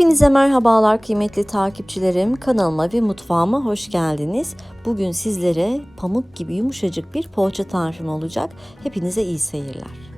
Hepinize merhabalar kıymetli takipçilerim. Kanalıma ve mutfağıma hoş geldiniz. Bugün sizlere pamuk gibi yumuşacık bir poğaça tarifim olacak. Hepinize iyi seyirler.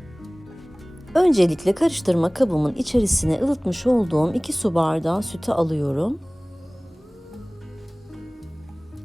Öncelikle karıştırma kabımın içerisine ılıtmış olduğum 2 su bardağı sütü alıyorum.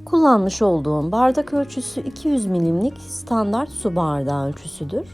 Kullanmış olduğum bardak ölçüsü 200 milimlik standart su bardağı ölçüsüdür.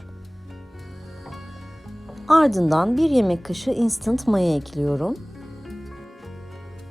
Ardından 1 yemek kaşığı instant maya ekliyorum.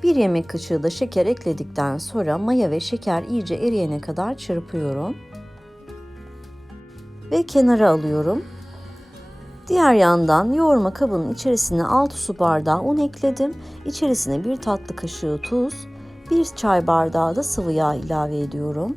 1 yemek kaşığı da şeker ekledikten sonra maya ve şeker iyice eriyene kadar çırpıyorum. Ve kenara alıyorum. Diğer yandan yoğurma kabının içerisine 6 su bardağı un ekledim. İçerisine 1 tatlı kaşığı tuz, 1 çay bardağı da sıvı yağ ilave ediyorum.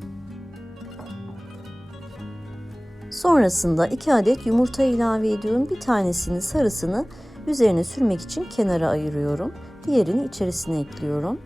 Sonrasında 2 adet yumurta ilave ediyorum. Bir tanesini sarısını üzerine sürmek için kenara ayırıyorum. Diğerini içerisine ekliyorum.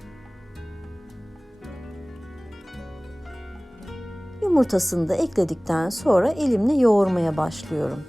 Yumurtasını da ekledikten sonra elimle yoğurmaya başlıyorum.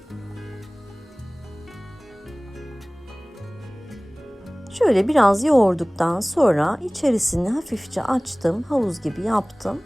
Şöyle biraz yoğurduktan sonra içerisini hafifçe açtım, havuz gibi yaptım.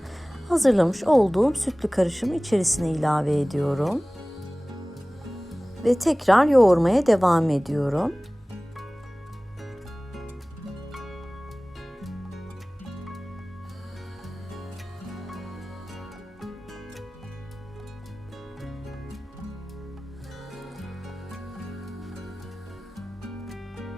Hazırlamış olduğum sütlü karışımı içerisine ilave ediyorum. Ve tekrar yoğurmaya devam ediyorum.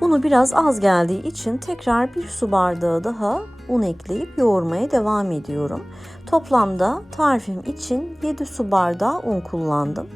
Unu biraz az geldiği için tekrar bir su bardağı daha un ekleyip yoğurmaya devam ediyorum. Toplamda tarifim için 7 su bardağı un kullandım.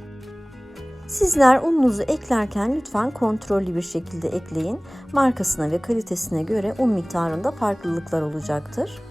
Sizler ununuzu eklerken lütfen kontrollü bir şekilde ekleyin. Markasına ve kalitesine göre un miktarında farklılıklar olacaktır.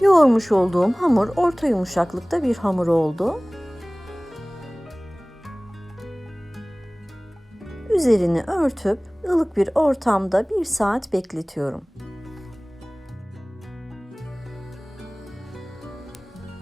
Yoğurmuş olduğum hamur orta yumuşaklıkta bir hamur oldu. Üzerini örtüp ılık bir ortamda bir saat bekletiyorum.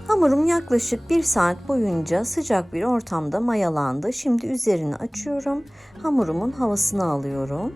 Hamurum yaklaşık bir saat boyunca sıcak bir ortamda mayalandı. Şimdi üzerini açıyorum. Hamurumun havasını alıyorum.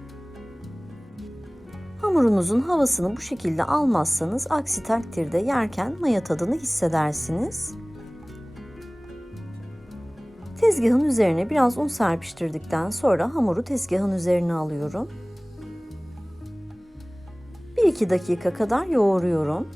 Hamurunuzun havasını bu şekilde almazsanız aksi takdirde yerken maya tadını hissedersiniz. Tezgahın üzerine biraz un serpiştirdikten sonra hamuru tezgahın üzerine alıyorum. 1-2 dakika kadar yoğuruyorum.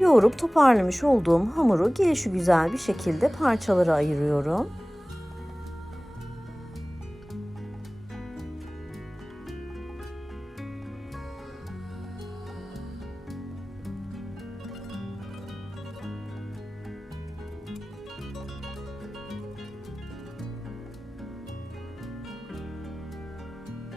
Yoğurup toparlamış olduğum hamuru gelişi güzel bir şekilde parçalara ayırıyorum.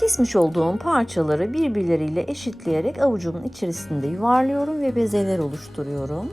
Kesmiş olduğum parçaları birbirleriyle eşitleyerek avucumun içerisinde yuvarlıyorum ve bezeler oluşturuyorum.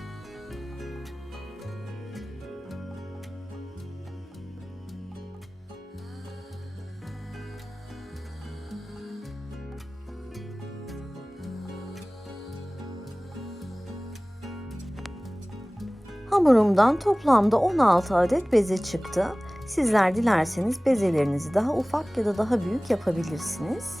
Hamurumdan toplamda 16 adet beze çıktı. Sizler dilerseniz bezelerinizi daha ufak ya da daha büyük yapabilirsiniz.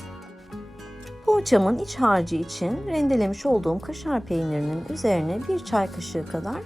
Poğaçamın iç harcı için rendelemiş olduğum kaşar peynirinin üzerine bir çay kaşığı kadar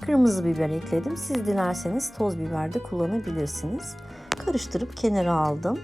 kırmızı biber ekledim. Siz dilerseniz toz biber de kullanabilirsiniz. Karıştırıp kenara aldım.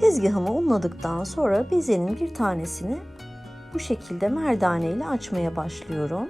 Tezgahımı unladıktan sonra bezenin bir tanesini bu şekilde merdane ile açmaya başlıyorum.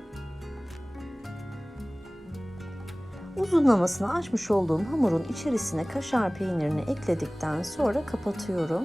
Uzunlamasını açmış olduğum hamurun içerisine kaşar peynirini ekledikten sonra kapatıyorum.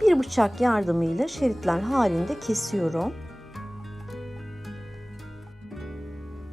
Bir bıçak yardımıyla şeritler halinde kesiyorum.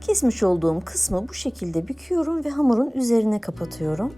Kesmiş olduğum kısmı bu şekilde büküyorum ve hamurun üzerine kapatıyorum.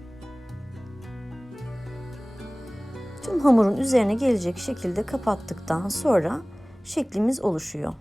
Tüm hamurun üzerine gelecek şekilde kapattıktan sonra şeklimiz oluşuyor.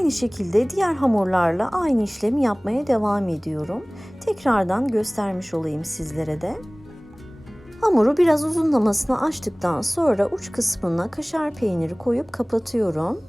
Aynı şekilde diğer hamurlarla aynı işlemi yapmaya devam ediyorum. Tekrardan göstermiş olayım sizlere de. Hamuru biraz uzunlamasına açtıktan sonra uç kısmına kaşar peyniri koyup kapatıyorum.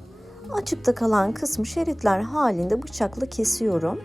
Açıkta kalan kısmı şeritler halinde bıçakla kesiyorum.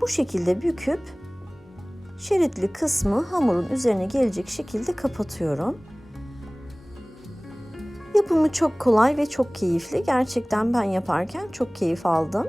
Bu şekilde büküp şeritli kısmı hamurun üzerine gelecek şekilde kapatıyorum. Yapımı çok kolay ve çok keyifli. Gerçekten ben yaparken çok keyif aldım.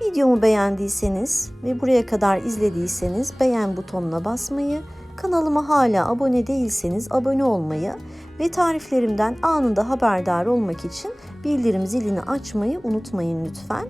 Videomu beğendiyseniz ve buraya kadar izlediyseniz beğen butonuna basmayı, kanalıma hala abone değilseniz abone olmayı ve tariflerimden anında haberdar olmak için bildirim zilini açmayı unutmayın lütfen.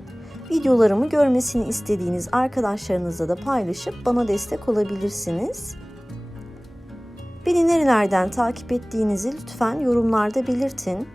Videolarımı görmesini istediğiniz arkadaşlarınızla da paylaşıp bana destek olabilirsiniz. Beni nerelerden takip ettiğinizi lütfen yorumlarda belirtin.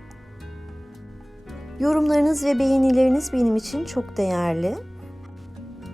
Yorumlarınız ve beğenileriniz benim için çok değerli.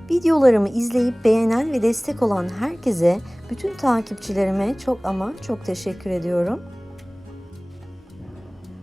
Videolarımı izleyip beğenen ve destek olan herkese, bütün takipçilerime çok ama çok teşekkür ediyorum.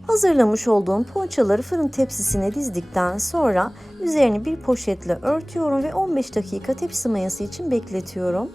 Hazırlamış olduğum poğaçaları fırın tepsisine dizdikten sonra üzerini bir poşetle örtüyorum ve 15 dakika tepsi mayası için bekletiyorum.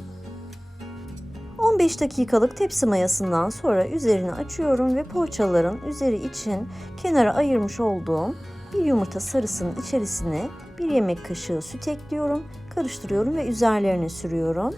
15 dakikalık tepsi mayasından sonra üzerini açıyorum ve poğaçaların üzeri için kenara ayırmış olduğum bir yumurta sarısının içerisine bir yemek kaşığı süt ekliyorum, karıştırıyorum ve üzerlerine sürüyorum.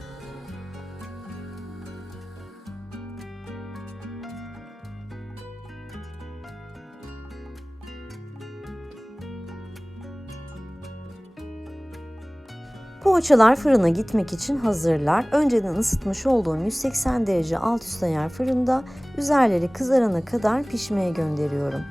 Poğaçalar fırına gitmek için hazırlar. Önceden ısıtmış olduğum 180 derece alt üst ayar fırında üzerleri kızarana kadar pişmeye gönderiyorum.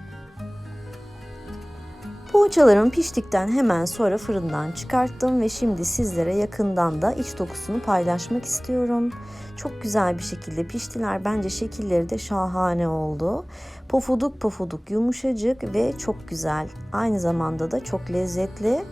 Poğaçalarım piştikten hemen sonra fırından çıkarttım ve şimdi sizlere yakından da iç dokusunu paylaşmak istiyorum. Çok güzel bir şekilde piştiler. Bence şekilleri de şahane oldu. Pofuduk pofuduk yumuşacık ve çok güzel. Aynı zamanda da çok lezzetli.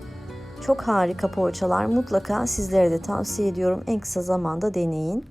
Çok harika poğaçalar. Mutlaka sizlere de tavsiye ediyorum. En kısa zamanda deneyin.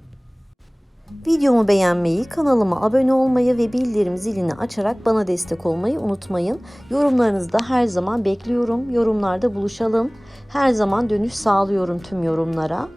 Videomu beğenmeyi, kanalıma abone olmayı ve bildirim zilini açarak bana destek olmayı unutmayın. Yorumlarınızı da her zaman bekliyorum. Yorumlarda buluşalım. Her zaman dönüş sağlıyorum tüm yorumlara.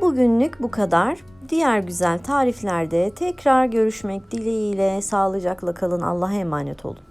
Bugünlük bu kadar. Diğer güzel tariflerde tekrar görüşmek dileğiyle sağlıcakla kalın. Allah'a emanet olun.